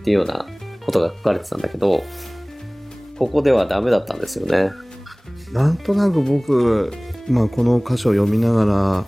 ていうようなことが書かれてたんだけどここではダメだったんですよね。なんとなく僕、まあ、この箇所を読みながら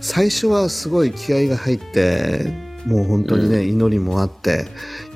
最初はすごい気合が入ってもう本当にね、祈りもあって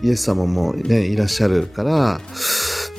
イエス様もねいらっしゃるから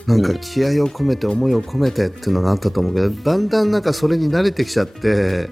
なんか気合を込めて思いを込めてっていうのがあったと思うけどだんだんなんかそれに慣れてきちゃって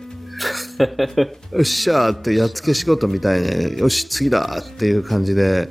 よっしゃーってやっつけ仕事みたいによし次だっていう感じで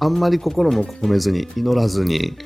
あんまり心も込めずに祈らずに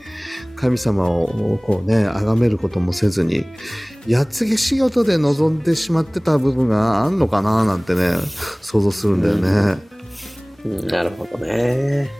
神様をこうね崇めることもせずにやっつけ仕事で臨んでしまってた部分があんのかななんてね想像するんだよね、うん、なるほどね。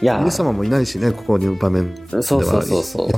いやイエス様もいないしねここに場面では。そうそうそうそう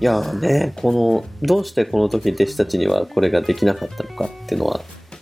いやねこのどうしてこの時弟子たちにはこれができなかったのかっていうのは、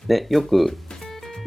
ね、よく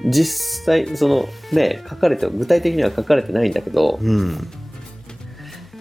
実際そのね書かれて具体的には書かれてないんだけどうん。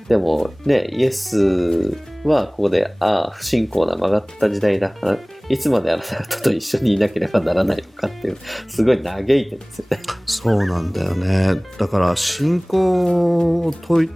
でもねイエスはここでああ不信仰な曲がった時代だあいつまであなたと一緒にいなければならないのかっていうすごい嘆いてるんですよね。そうなんだよね。だから信仰とい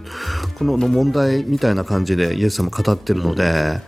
このの問題みたいな感じでイエス様語ってるので、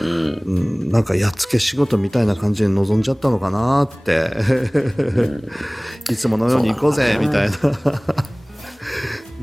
うん。うん、なんかやっつけ仕事みたいな感じで臨んじゃったのかなって。うん。いつものように行こうぜみたいな。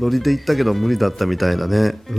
ノリで行ったけど無理だったみたいなね、うん、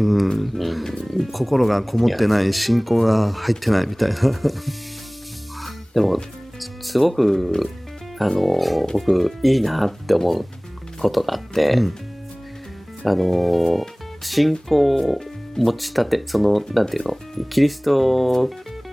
うん。心がこもってない信仰が入ってないみたいなでもすごくあの僕いいなって思うことがあって、うん。あの信仰を持ち立てそのなんていうのキリスト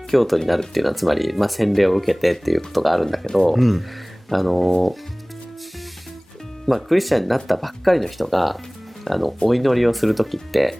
教徒になるっていうのはつまり、まあ、洗礼を受けてっていうことがあるんだけど、うん。あのまあ、クリスチャンになったばっかりの人があのお祈りをする時って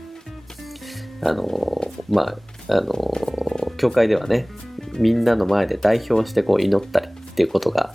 あのまああの教会ではねみんなの前で代表してこう祈ったりっていうことが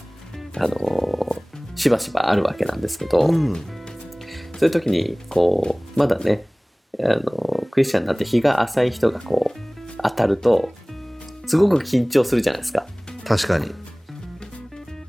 あのしばしばあるわけなんですけど、うん。そういう時にこうまだねあのクリスチャンになって日が浅い人がこう当たるとすごく緊張するじゃないですか。確かに。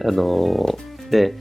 あので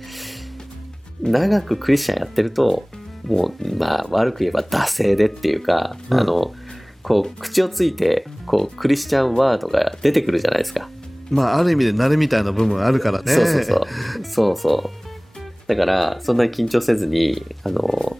長くクリスチャンやってるともうまあ悪く言えば惰性でっていうか、うん。あのこう口をついてこうクリスチャンワードが出てくるじゃないですか。まあある意味で慣れみたいな部分あるからね。そうそうそう。そうそう。だからそんなに緊張せずにあの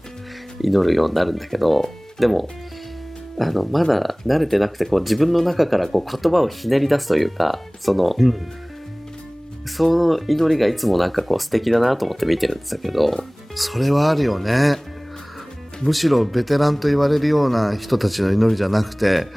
祈るようになるんだけどでもあのまだ慣れてなくてこう自分の中からこう言葉をひねり出すというかそのうん。その祈りがいつもなんかこう素敵だなと思って見てるんですけど。それはあるよねむしろベテランと言われるような人たちの祈りじゃなくて、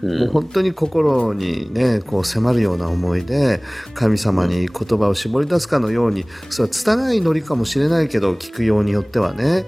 うん。もう本当に心にねこう迫るような思いで神様に言葉を絞り出すかのようにそれは拙い祈りかもしれないけど聞くようによってはね。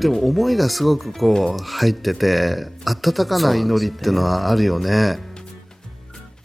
でも思いがすごくこう入ってて温かな祈りっていうのはあるよね。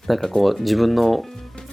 なんかこう自分の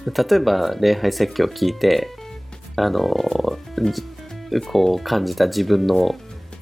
例えば礼拝説教を聞いてあのじこう感じた自分の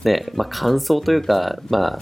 ね、まあ、感想というかま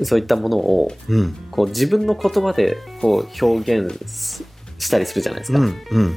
あそういったものをうん。こう自分の言葉でこう表現ししたりするじゃないですか、うんうん。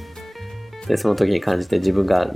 でその時に感じて自分が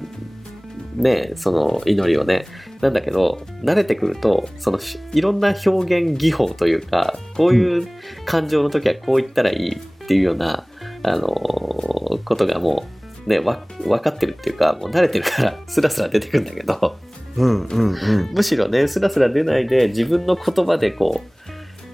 ねその祈りをねなんだけど慣れてくるとそのしいろんな表現技法というかこういう感情の時はこう言ったらいいっていうようなあのーことがもうねわ分かってるっていうかもう慣れてるからスラスラ出てくるんだけどうんうんうんむしろねスラスラ出ないで自分の言葉でこ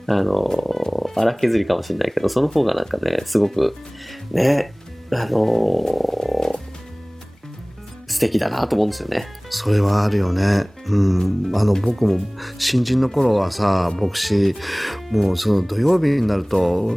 うあのー荒削りかもしれないけどその方がなんかねすごくねあのー素敵だなと思うんですよね。それはあるよね。うん。あの、僕も新人の頃はさ、牧師、もうその土曜日になると、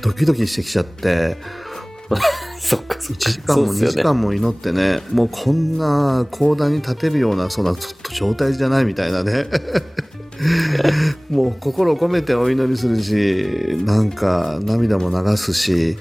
ドキドキしてきちゃって、そっかそっ1か。時間も2そうですよね。時間も祈ってね、もうこんな講談に立てるような、そんなちょっと状態じゃないみたいなね。もう心を込めてお祈りするし、なんか涙も流すし、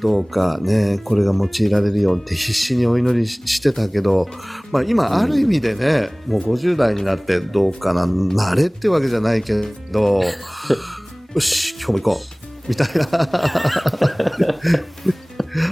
どうかね、これが用いられるようにって必死にお祈りししてたけど、まあ今ある意味でね、もう50代になってどうかな、慣れってわけじゃないけど、よし、今日も行こう。みたいな。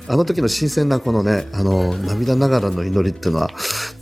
あの時の新鮮なこのね、あの、涙ながらの祈りっていうのは、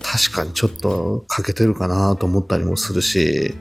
確かにちょっと欠けてるかなと思ったりもするし、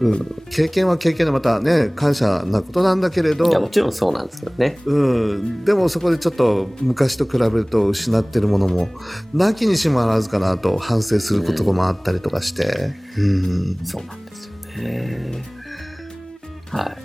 うん、経験は経験でまたね、感謝なことなんだけれいやもど、ちろんそうなんですけどね。うん、でもそこでちょっと昔と比べると失ってるものも、なきにしもあらずかなと反省することもあったりとかして、うん、そうなんですよね。は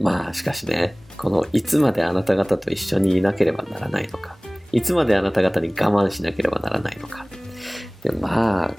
い。まあしかしね、このいつまであなた方と一緒にいなければならないのか、いつまであなた方に我慢しなければならないのか。でまあ、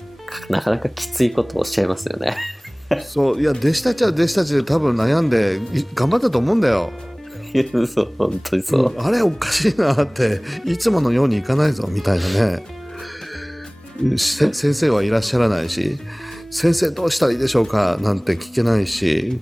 なかなかきついことをおっしゃいますよね。そう、いや、弟子たちは弟子たちで多分悩んでい頑張ったと思うんだよ。そう、本当にそう。うんあれおかしいなっていつものようにいかないぞみたいなねせ先生はいらっしゃらないし先生どうしたらいいでしょうかなんて聞けないし、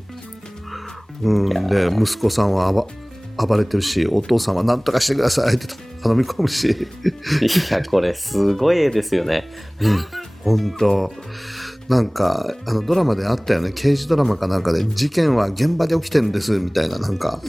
うん、で息子さんは暴暴れてるしお父さんは何とかしてくださいって 頼み込むし、いや、これすごい絵ですよね。うん、本当。なんかあのドラマであったよね。刑事ドラマかなんかで事件は現場で起きてるんですみたいななんか。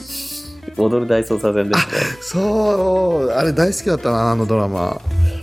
踊る大捜査線ですね。そう。あれ大好きだったなあのドラマ。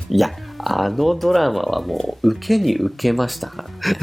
いや、あのドラマはもう受けに受けましたからね。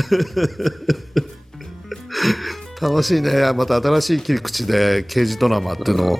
楽しいねまた新しい切り口で刑事ドラマっていうのを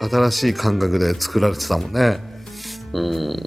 新しい感覚で作られてたもんねうん。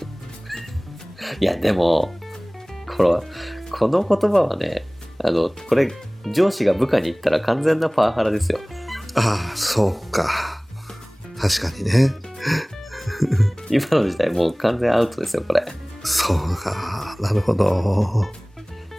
いや、でも、この、この言葉はね、あの、これ、上司が部下に言ったら完全なパワハラですよ。ああそうか確かにね 今の時代もう完全アウトですよ、これ。そうかなるほど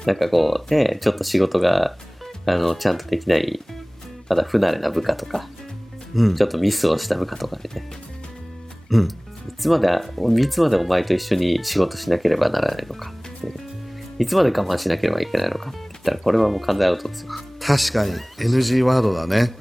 なんかこうね、ちょっと仕事が、あの、ちゃんとできない、まだ不慣れな部下とか、うん。ちょっとミスをした部下とかにね、うん。いつまで、いつまでお前と一緒に仕事しなければならないのか。って、いつまで我慢しなければいけないのか。って言ったら、これはもう完全アウトですよ。確かに。NG ワードだね。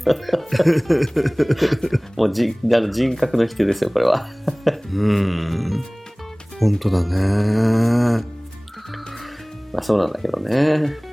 もうじあの人格の否定ですよ、これは。うん。本当だね。まあそうなんだけどね。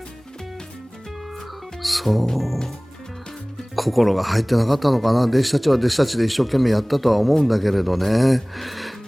心が入ってなかったのかな。弟子たちは弟子たちで一生懸命やったとは思うんだけれどね。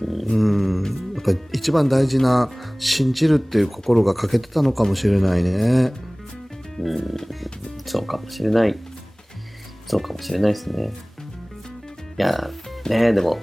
うん。やっぱり一番大事な信じるっていう心が欠けてたのかもしれないね。うん、そうかもしれない。そうかもしれないですね。いや、ねでも、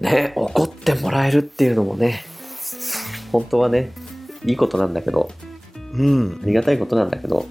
ね怒ってもらえるっていうのもね、本当はね、いいことなんだけど、うん。ありがたいことなんだけど、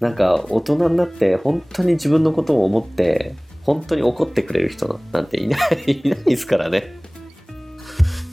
なんか大人になって本当に自分のことを思って、本当に怒ってくれる人なんていない、いないですからね。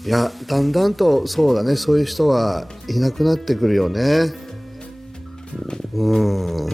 いやだんだんとそうだね。そういう人はいなくなってくるよね。うん。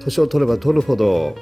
年を取れば取るほど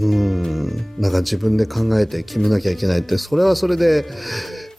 うん。なんか自分で考えて決めなきゃいけないってそれはそれで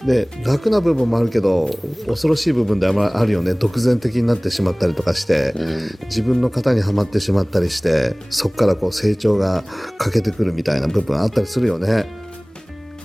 で楽な部分もあるけど恐ろしい部分でああるよね。独善的になってしまったりとかしてうん、自分の型にはまってしまったりしてそこからこう成長が欠けてくるみたいな部分あったりするよね。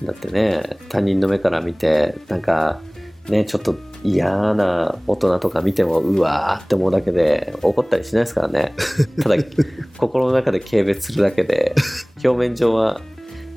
だってね他人の目から見てなんかねちょっと嫌な大人とか見てもうわーって思うだけで怒ったりしないですからね。ただ 心の中で軽蔑するだけで表面上は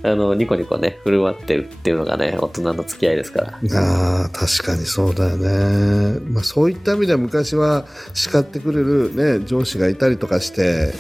あのニコニコね振る舞ってるっていうのがね大人の付き合いですからああ確かにそうだよね、まあ、そういった意味では昔は叱ってくれる、ね、上司がいたりとかして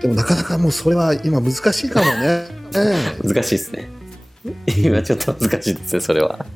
でもなかなかもうそれは今難しいかもね。難しいですね。今ちょっと難しいですね、それは。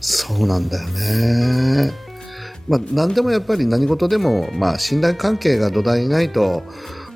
そうなんだよね。まあ、何でもやっぱり何事でも、まあ、信頼関係が土台にないと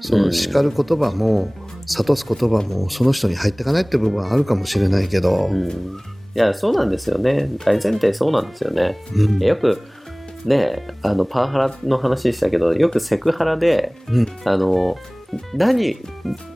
その叱る言葉も、諭す言葉もその人に入っていかないって部分はあるかもしれないけど、うん、いやそうなんですよね。大前提そうなんですよね、うん、よくねあのパワハラの話でしたけどよくセクハラで、うん、あの何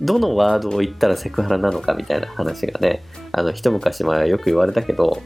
どのワードを言ったらセクハラなのかみたいな話がねあの一昔前はよく言われたけど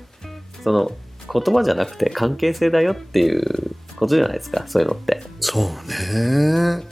その言葉じゃなくて関係性だよっていうことじゃないですかそういうのって。そうね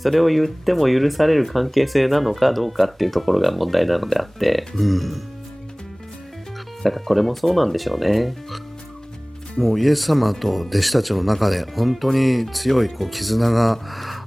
それを言っても許される関係性なのかどうかっていうところが問題なのであって、うん、だからこれもそうなんでしょうね。もうイエス様と弟子たちの中で本当に強いこう絆が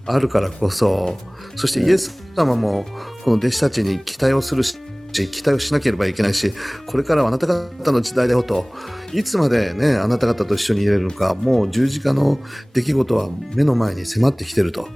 あるからこそそしてイエス様もこの弟子たちに期待をするし期待をしなければいけないしこれからはあなた方の時代だよといつまでねあなた方と一緒にいれるのかもう十字架の出来事は目の前に迫ってきてると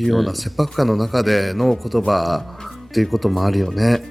いうような切迫感の中での言葉っていうこともあるよね。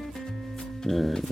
うん。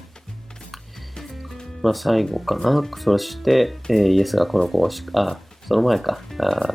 まあ、最後かな。そして、えー、イエスがこの子をしあその前か。あ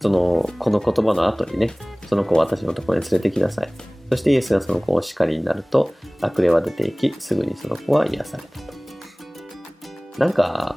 そのこの言葉の後にね。その子を私のところに連れてきなさい。そしてイエスがその子を叱りになると悪霊は出ていきすぐにその子は癒されたと。なんか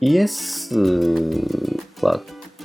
イエスは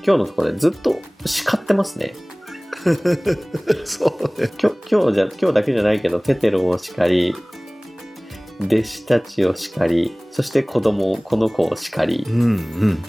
今日のところでずっと叱ってますね。そうね。今日今日じゃ今日だけじゃないけどペテロを叱り弟子たちを叱りそして子供この子を叱り、うんうん。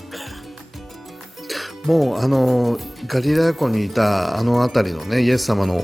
もうあのガリラヤ湖にいたあの辺りのねイエス様の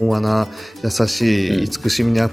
大和な優しい慈しみにあ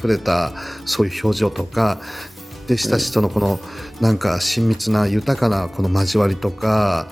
ふれたそういう表情とか弟子たちとのこのなんか親密な豊かなこの交わりとか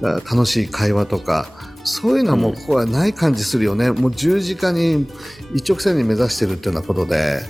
楽しい会話とかそういうのはもうここはない感じするよね、もう十字架に一直線に目指してるっていうようなことで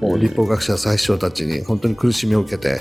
もう立法学者最初たちに本当に苦しみを受けて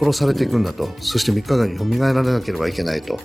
殺されていくんだと、そして3日間に蘇られなければいけないと。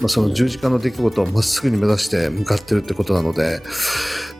まあ、その十字架の出来事をまっすぐに目指して向かってるってことなので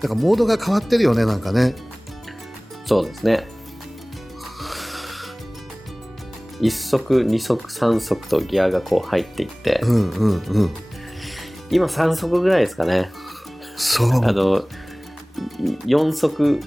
だからモードが変わってるよねなんかね。そうですね。1足2足3足とギアがこう入っていって、うんうんうん、今3足ぐらいですかね。そう。あの4足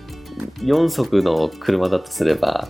4足の車だとすれば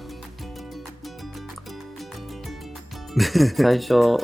最初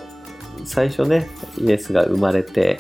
最初ねイエスが生まれて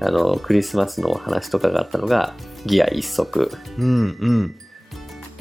あのクリスマスの話とかがあったのがギア1足、うんうん、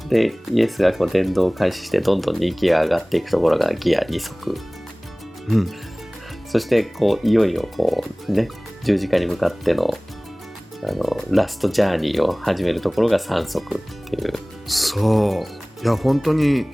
でイエスがこう電動を開始してどんどん人気が上がっていくところがギア2足、うん、そしてこういよいよこうね十字架に向かってのあのラストジャーニーを始めるところが3足っていう。そう。いや本当に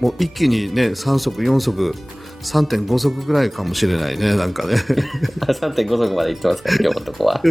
もう一気にね3足4足3.5足ぐらいかもしれないねなんかね。3.5足までいってますから今日のとこは。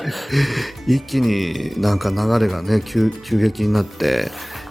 一気になんか流れがね急急激になって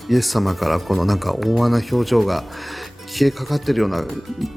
イエス様からこのなんか大穴表情が消えかかってるような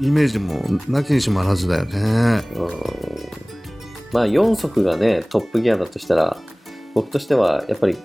イメージもなきにしもあらずだよね。まあ4足がねトップギアだとしたら僕としてはやっぱり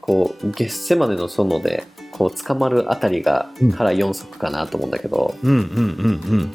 こう月瀬までの園でこう捕まるあたりがから4足かなと思うんだけど、うん、うんうんうん。うん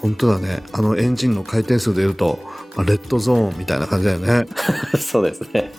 本当だね。あのエンジンの回転数でいうと、まあ、レッドゾーンみたいな感じだよね。そうですね。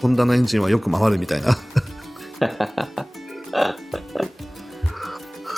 ホンダのエンジンはよく回るみたいな。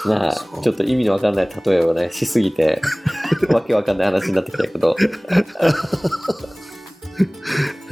まあちょっと意味のわかんない例えをねしすぎて わけわかんない話になってきたけど。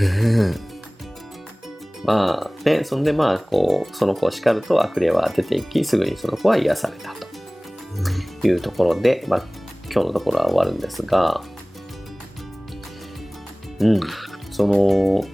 ええまあ、で、そんでまあ、こう、その子を叱ると悪霊は出ていき、すぐにその子は癒されたというところで、まあ、今日のところは終わるんですが、うん、その、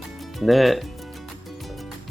ね、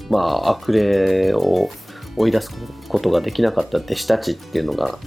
まあ、悪霊を追い出すことができなかった弟子たちっていうのが、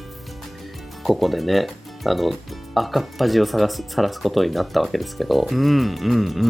ここでね、あの、赤っ端を探す、晒すことになったわけですけど、うんうんう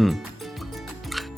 ん。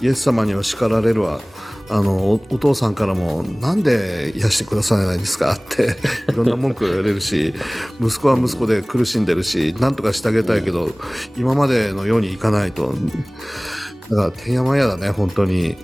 イエス様には叱られるわあのお父さんからもなんで癒してくださらないですかって いろんな文句を言われるし息子は息子で苦しんでるしなんとかしてあげたいけど、今までのようにいかないとだからてんやまやだね本当に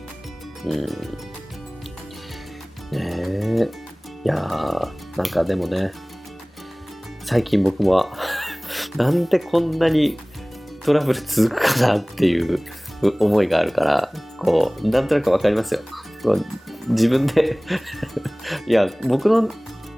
うん。ねえ。いやー、なんかでもね、最近僕も、なんでこんなにトラブル続くかなっていう思いがあるから、こう、なんとなくわかりますよ。自分で、いや、僕の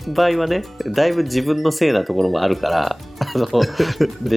場合はね、だいぶ自分のせいなところもあるから、あの、弟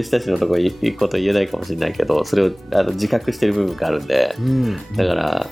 子たちのところいいこと言えないかもしれないけど、それをあの自覚してる部分があるんで、うんだから、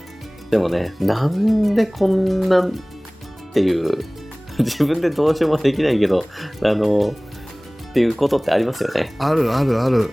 でもね、なんでこんなっていう、自分でどうしようもできないけど、あの、っていうことってありますよね。あるあるある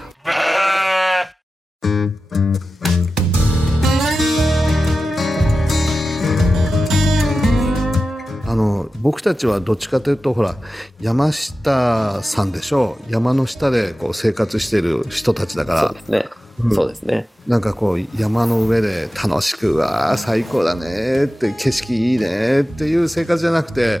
僕たちはどっちかというとほら山下さんでしょ山の下でこう生活している人たちだからそうですね。うんそうですね。なんかこう山の上で楽しくわあ最高だねって景色いいねっていう生活じゃなくて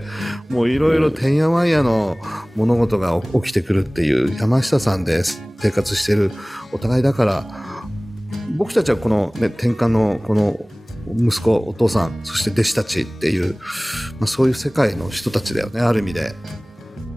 もういろいろてんやわんやの物事が起きてくるっていう山下さんで生活してるお互いだから僕たちはこの、ね、天下のこの息子お父さんそして弟子たちっていう、まあ、そういう世界の人たちだよねある意味で。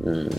うん、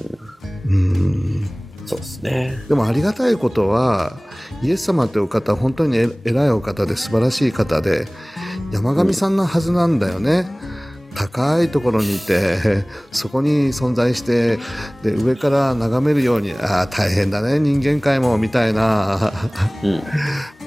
うんそうですね。でもありがたいことはイエス様というお方は本当にえ偉いお方で素晴らしい方で山上さんのはずなんだよね。高いところにいて そこに存在してで上から眺めるようにああ大変だね人間界もみたいなうん、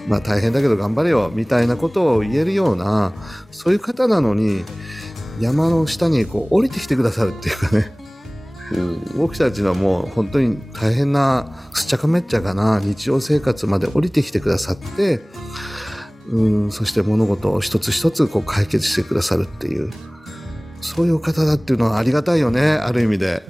まあ大変だけど頑張れよみたいなことを言えるようなそういう方なのに山の下にこう降りてきてくださるっていうかねうん、僕たちのもう本当に大変なすっちゃかめっちゃかな日常生活まで降りてきてくださってうんそして物事を一つ一つこう解決してくださるっていうそういうお方だっていうのはありがたいよねある意味で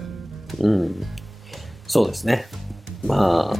うん。そうですね。まあ、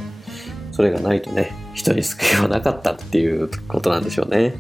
それがないとね、人に救いはなかったっていうことなんでしょうね。ね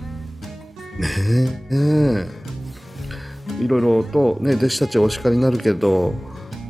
えねえいろいろと、ね、弟子たちはお叱りになるけど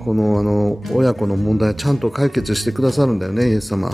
このあの親子の問題はちゃんと解決してくださるんだよねイエス様。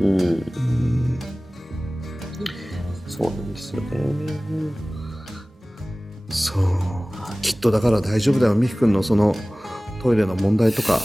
うん、うんそうなんですよね。そうきっとだから大丈夫だよ美樹君のそのトイレの問題とか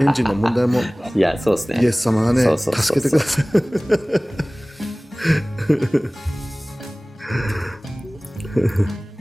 エンジンの問題も いや、そうですね。イエス様がね助けてください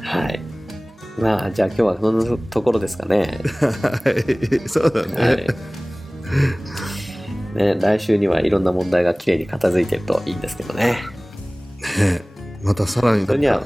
はい。まあ、じゃあ今日はこのところですかね。はいそうだね、はい。ね、来週にはいろんな問題がきれいに片付いてるといいんですけどね。ねまたさらにそれには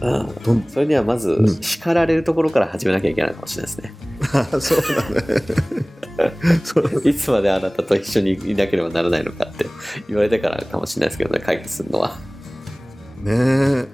うん、それにはまずん叱られるところから始めなきゃいけないかもしれないですね。た そうだね いつまであなたと一緒にいなければならないのかって言われてからかもしれないですけどね、解決するのは。ねえ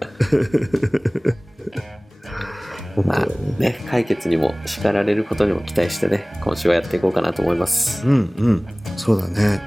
まあね、解決にも叱られることにも期待してね、今週はやっていこうかなと思います。うんうんそうだね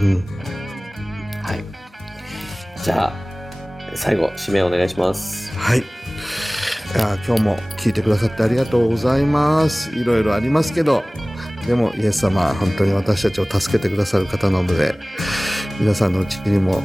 うんはい。じゃあ、最後、締めお願いします。はいいや今日も聞いてくださってありがとうございますいろいろありますけどでもイエス様は本当に私たちを助けてくださる方なので皆さんのうちにも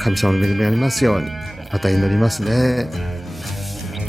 神様の恵みがありますようにまた祈りますね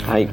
はい。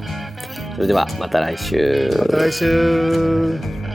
それでは、また来週。また来週